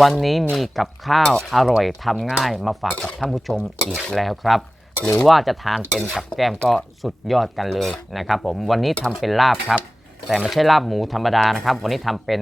วันนี้มีกับข้าวอร่อยทำง่ายมาฝากกับท่านผู้ชมอีกแล้วครับ หรือว่าจะทานเป็นกับแก้มก็สุดยอดกันเลยนะครับผมวันนี้ทำเป็นลาบครับ แต่ไม่ใช่ลาบหมูธรรมดานะครับ วันนี้ทำเป็น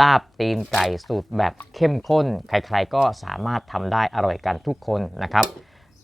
ลาบตีนไก่สูตรแบบเข้มข้น ใครๆก็สามารถทำได้อร่อยกันทุกคนนะครับ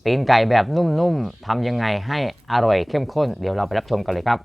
ตีนไก่แบบนุ่มๆทำยังไงให้อร่อยเข้มข้น เดี๋ยวเราไปรับชมกันเลยครับ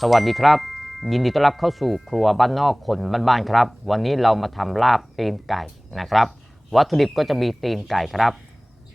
สวัสดีครับ ยินดีต้อนรับเข้าสู่ครัวบ้านนอกคนบ้านๆครับ วันนี้เรามาทำลาบตีนไก่นะครับ วัตถุดิบก็จะมีตีนไก่ครับ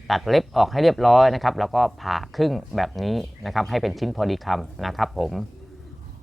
ตัดเล็บออกให้เรียบร้อยนะครับ แล้วก็ผ่าครึ่งแบบนี้นะครับ ให้เป็นชิ้นพอดีคำนะครับ ผม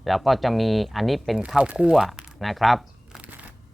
แล้วก็จะมีอันนี้เป็นข้าวคั่วนะครับ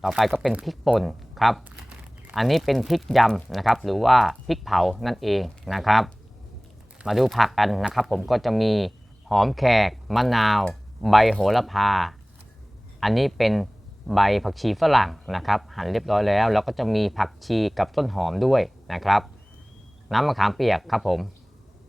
ต่อไปก็เป็นพริกป่นครับ อันนี้เป็นพริกยำนะครับ หรือว่าพริกเผานั่นเองนะครับ มาดูผักกันนะครับ ผมก็จะมีหอมแขกมะนาว ใบโหระพา อันนี้เป็นใบผักชีฝรั่งนะครับ หั่นเรียบร้อยแล้ว แล้วก็จะมีผักชีกับต้นหอมด้วยนะครับ น้ำมะขามเปียกครับผม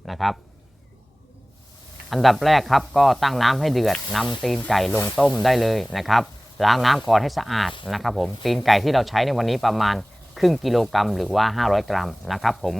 นะครับ อันดับแรกครับก็ตั้งน้ำให้เดือดนำตีนไก่ลงต้มได้เลยนะครับ ล้างน้ำก่อนให้สะอาดนะครับ ผมตีนไก่ที่เราใช้ในวันนี้ประมาณครึ่งกิโลกรัมหรือว่า 500 กรัมนะครับ ผม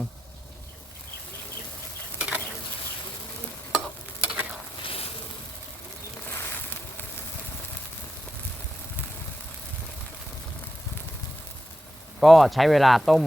ก็ใช้เวลาต้ม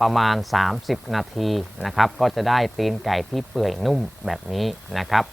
ประมาณ 30 นาทีนะครับ ก็จะได้ตีนไก่ที่เปื่อยนุ่มแบบนี้นะครับ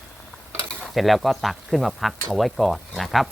เสร็จแล้วก็ตักขึ้นมาพักเอาไว้ก่อนนะครับ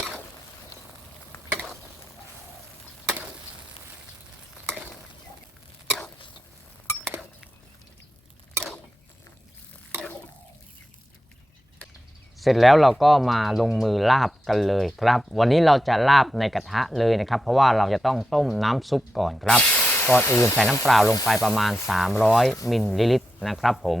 สร็จแล้วเราก็มาลงมือลาบกันเลยครับ วันนี้เราจะลาบในกระทะเลยนะครับ เพราะว่าเราจะต้องต้มน้ำซุปก่อนครับ ก่อนอื่นใส่น้ำเปล่าลงไปประมาณ 300มิลลิลิตรนะครับ ผม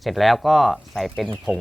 เสร็จแล้วก็ใส่เป็นผง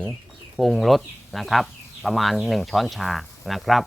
ปรุงรสนะครับ ประมาณ 1 ช้อนชานะครับ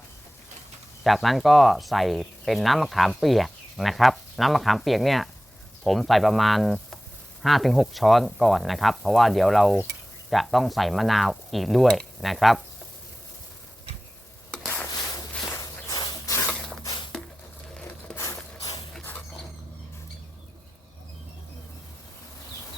จากนั้นก็ใส่เป็นน้ำมะขามเปียกนะครับ น้ำมะขามเปียกเนี่ยผมใส่ประมาณ 5-6 ช้อนก่อนนะครับ เพราะว่าเดี๋ยวเรา จะต้องใส่มะนาวอีกด้วยนะครับ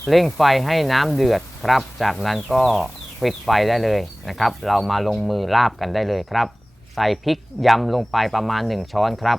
เร่งไฟให้น้ำเดือดครับ จากนั้นก็ปิดไฟได้เลยนะครับ เรามาลงมือลาบกันได้เลยครับ ใส่พริกยำลงไปประมาณ 1 ช้อนครับ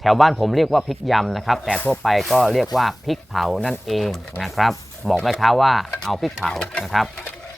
แถวบ้านผมเรียกว่าพริกยำนะครับ แต่ทั่วไปก็เรียกว่าพริกเผานั่นเองนะครับ บอกแม่ค้าว่าเอาพริกเผานะครับ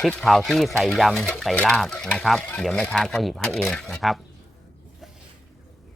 พริกเผาที่ใส่ยำใส่ลาบนะครับ เดี๋ยวแม่ค้าก็หยิบให้เองนะครับ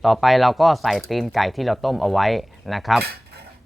ต่อไปเราก็ใส่ตีนไก่ที่เราต้มเอาไว้นะครับ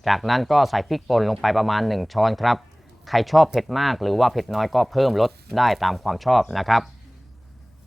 จากนั้นก็ใส่พริกป่นลงไปประมาณ 1 ช้อนครับ ใครชอบเผ็ดมากหรือว่าเผ็ดน้อยก็เพิ่มลดได้ตามความชอบนะครับ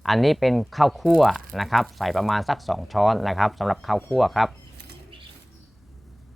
อันนี้เป็นข้าวคั่วนะครับ ใส่ประมาณสัก 2 ช้อนนะครับสำหรับข้าวคั่วครับ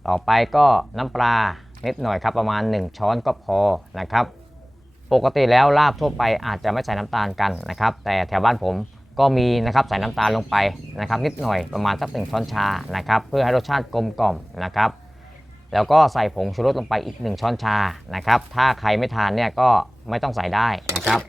ต่อไปก็น้ำปลานิดหน่อยครับประมาณ 1 ช้อนก็พอนะครับ ปกติแล้วลาบทั่วไปอาจจะไม่ใส่น้ำตาลกันนะครับ แต่แถวบ้านผมก็มีนะครับใส่น้ำตาลลงไปนะครับ นิดหน่อยประมาณสักหนึ่งช้อนชานะครับ เพื่อให้รสชาติกลมกล่อมนะครับ แล้วก็ใส่ผงชูรสลงไปอีก 1 ช้อนชานะครับ ถ้าใครไม่ทานเนี่ยก็ไม่ต้องใส่ได้นะครับ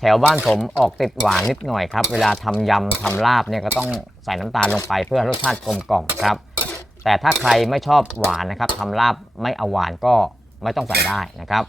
แถวบ้านผมออกติดหวานนิดหน่อยครับ เวลาทำยำทำลาบเนี่ยก็ต้องใส่น้ำตาลลงไป เพื่อให้รสชาติกลมกล่อมครับ แต่ถ้าใครไม่ชอบหวานนะครับทำลาบไม่เอาหวานก็ไม่ต้องใส่ได้นะครับ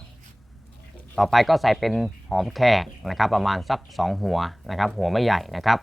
ต่อไปก็ใส่เป็นหอมแขกนะครับ ประมาณสัก 2 หัวนะครับ หัวไม่ใหญ่นะครับ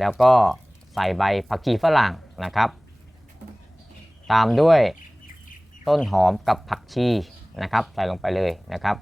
แล้วก็ใส่ใบผักชีฝรั่งนะครับ ตามด้วยต้นหอมกับผักชีนะครับ ใส่ลงไปเลยนะครับ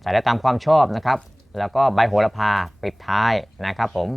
ใส่ได้ตามความชอบนะครับ แล้วก็ใบโหระพาปิดท้ายนะครับผม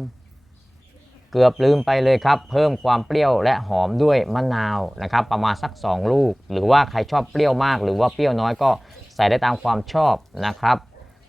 เกือบลืมไปเลยครับ เพิ่มความเปรี้ยวและหอมด้วยมะนาวนะครับ ประมาณสัก 2 ลูก หรือว่าใครชอบเปรี้ยวมาก หรือว่าเปรี้ยวน้อยก็ใส่ได้ตามความชอบนะครับ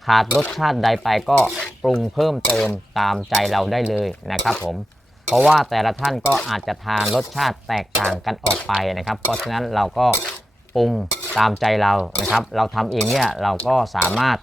ขาดรสชาติใดไปก็ปรุงเพิ่มเติมตามใจเราได้เลยนะครับผม เพราะว่าแต่ละท่านก็อาจจะทานรสชาติแตกต่างกันออกไปนะครับ เพราะฉะนั้นเราก็ปรุงตามใจเรานะครับ เราทำเองเนี่ยเราก็สามารถ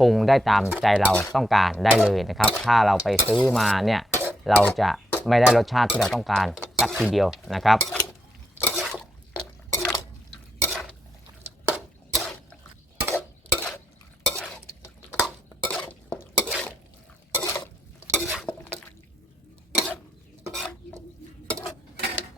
ปรุงได้ตามใจเราต้องการได้เลยนะครับ ถ้าเราไปซื้อมาเนี่ย เราจะไม่ได้รสชาติที่เราต้องการสักทีเดียวนะครับ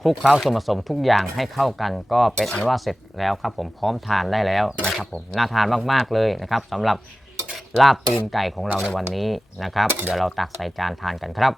คลุกเคล้าส่วนผสมทุกอย่างให้เข้ากันก็เป็นอันว่าเสร็จแล้วครับผมพร้อมทานได้แล้วนะครับผมน่าทานมากๆเลยนะครับสำหรับลาบตีนไก่ของเราในวันนี้นะครับ เดี๋ยวเราตักใส่จานทานกันครับ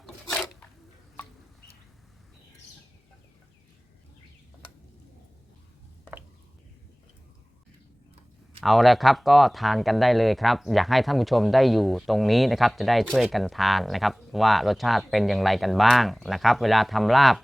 เอาละครับก็ทานกันได้เลยครับ อยากให้ท่านผู้ชมได้อยู่ตรงนี้นะครับ จะได้ช่วยกันทานนะครับ ว่ารสชาติเป็นอย่างไรกันบ้างนะครับ เวลาทำลาบ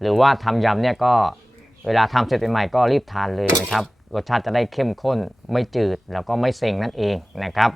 หรือว่าทำยำเนี่ยก็เวลาทำเสร็จใหม่ก็รีบทานเลยนะครับรสชาติจะได้เข้มข้นไม่จืดแล้วก็ไม่เซ็งนั่นเองนะครับ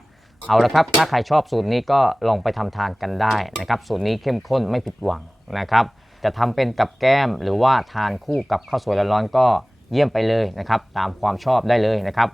เอาละครับถ้าใครชอบสูตรนี้ก็ลองไปทำทานกันได้นะครับ สูตรนี้เข้มข้นไม่ผิดหวังนะครับ จะทำเป็นกับแก้มหรือว่าทานคู่กับข้าวสวยร้อนๆก็เยี่ยมไปเลยนะครับ ตามความชอบได้เลยนะครับ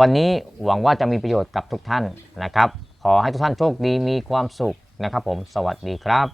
วันนี้หวังว่าจะมีประโยชน์กับทุกท่านนะครับ ขอให้ทุกท่านโชคดีมีความสุขนะครับผมสวัสดีครับ